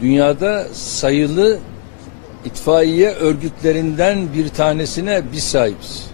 dünyada sayılı itfaiye örgütlerinden bir tanesine biz sahibiz.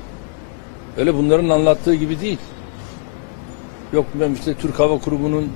Öyle bunların anlattığı gibi değil. Yok ben işte Türk Hava Kurumu'nun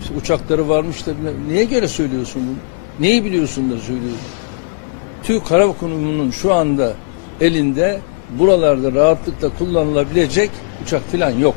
işte uçakları varmış da niye göre söylüyorsun bunu? Neyi biliyorsun da söylüyorsun? Türk Hava Kurumu'nun şu anda elinde buralarda rahatlıkla kullanılabilecek uçak falan yok.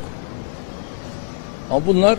Ama bunlar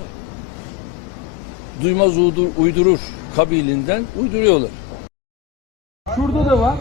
duymaz uydur, uydurur kabilinden uyduruyorlar. Şurada da var.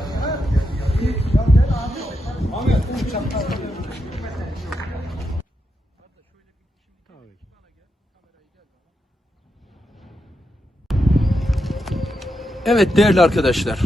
Evet değerli arkadaşlar.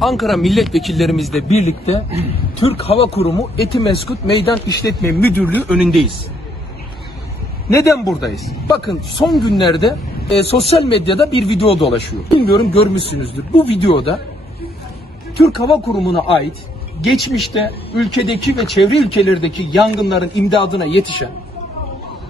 Ankara milletvekillerimizle birlikte Türk Hava Kurumu Etimeskut Meydan İşletme Müdürlüğü önündeyiz. Neden buradayız? Bakın son günlerde e, sosyal medyada bir video dolaşıyor. Bilmiyorum görmüşsünüzdür. Bu videoda Türk Hava Kurumu'na ait geçmişte ülkedeki ve çevre ülkelerdeki yangınların imdadına yetişen,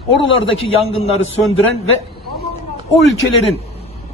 oralardaki yangınları söndüren ve o ülkelerin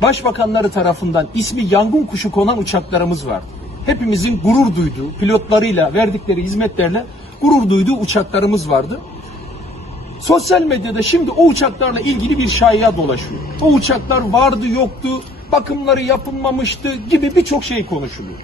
başbakanları tarafından ismi yangın kuşu konan uçaklarımız var. Hepimizin gurur duyduğu, pilotlarıyla verdikleri hizmetlerle gurur duyduğu uçaklarımız vardı. Sosyal medyada şimdi o uçaklarla ilgili bir şaya dolaşıyor. O uçaklar vardı yoktu, bakımları yapılmamıştı gibi birçok şey konuşuluyor.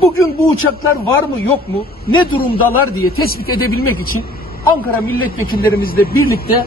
Bugün bu uçaklar var mı yok mu, ne durumdalar diye tespit edebilmek için Ankara milletvekillerimizle birlikte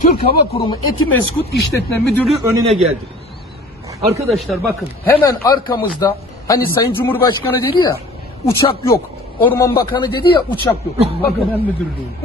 Türk Hava Kurumu Etimeskut İşletme Müdürlüğü önüne geldik. Arkadaşlar bakın hemen arkamızda hani Sayın Cumhurbaşkanı dedi ya uçak yok. Orman Bakanı dedi ya uçak yok. Bakın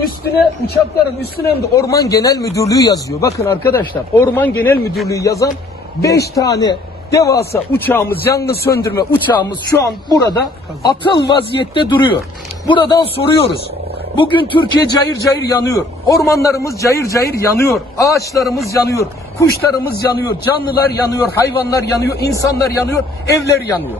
üstüne uçakların üstüne hem de Orman Genel Müdürlüğü yazıyor. Bakın arkadaşlar Orman Genel Müdürlüğü yazan 5 tane devasa uçağımız yangın söndürme uçağımız şu an burada atıl vaziyette duruyor. Buradan soruyoruz. Bugün Türkiye cayır cayır yanıyor. Ormanlarımız cayır cayır yanıyor. Ağaçlarımız yanıyor. Kuşlarımız yanıyor. Canlılar yanıyor. Hayvanlar yanıyor. insanlar yanıyor. Evler yanıyor.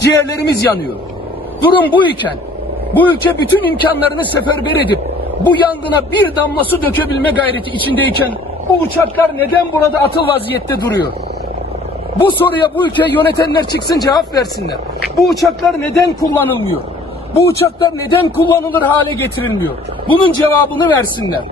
Ciğerlerimiz yanıyor. Durum bu iken bu ülke bütün imkanlarını seferber edip bu yangına bir damla su dökebilme gayreti içindeyken bu uçaklar neden burada atıl vaziyette duruyor? Bu soruya bu ülkeyi yönetenler çıksın cevap versinler. Bu uçaklar neden kullanılmıyor? Bu uçaklar neden kullanılır hale getirilmiyor? Bunun cevabını versinler.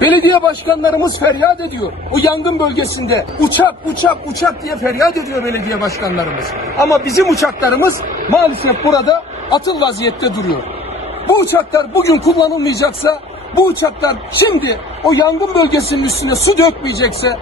Belediye başkanlarımız feryat ediyor. O yangın bölgesinde uçak uçak uçak diye feryat ediyor belediye başkanlarımız. Ama bizim uçaklarımız maalesef burada atıl vaziyette duruyor. Bu uçaklar bugün kullanılmayacaksa, bu uçaklar şimdi o yangın bölgesinin üstüne su dökmeyecekse,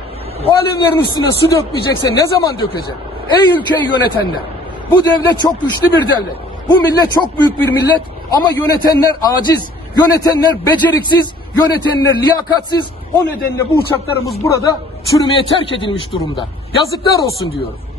o alevlerin üstüne su dökmeyecekse ne zaman dökecek? Ey ülkeyi yönetenler! Bu devlet çok güçlü bir devlet. Bu millet çok büyük bir millet ama yönetenler aciz, yönetenler beceriksiz, yönetenler liyakatsiz. O nedenle bu uçaklarımız burada çürümeye terk edilmiş durumda. Yazıklar olsun diyorum.